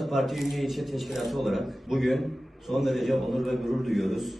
Parti Ünye İlçe Teşkilatı olarak bugün son derece onur ve gurur duyuyoruz.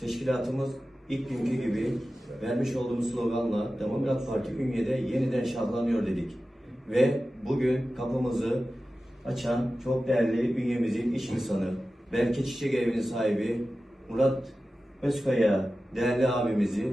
Teşkilatımız ilk günkü gibi vermiş olduğumuz sloganla Demokrat Parti Ünye'de yeniden şahlanıyor dedik. Ve bugün kapımızı açan çok değerli ünyemizin iş insanı, Berke Çiçek Evi'nin sahibi Murat Özkaya değerli abimizi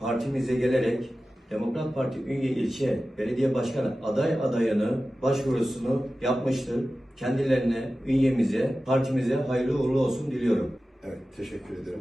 partimize gelerek Demokrat Parti Ünye İlçe Belediye Başkanı aday adayını başvurusunu yapmıştır. Kendilerine, ünyemize, partimize hayırlı uğurlu olsun diliyorum. Evet, teşekkür ederim.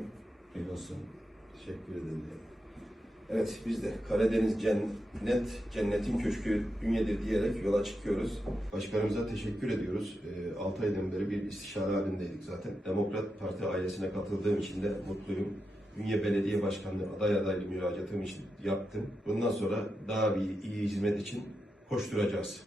Hayırlı olsun. Teşekkür ederim. Evet, biz de Karadeniz Cennet, Cennetin Köşkü Ünye'dir diyerek yola çıkıyoruz. Başkanımıza teşekkür ediyoruz. 6 aydan beri bir istişare halindeydik zaten. Demokrat Parti ailesine katıldığım için de mutluyum. Ünye Belediye Başkanlığı aday adaylı müracaatım için yaptım. Bundan sonra daha bir iyi hizmet için koşturacağız.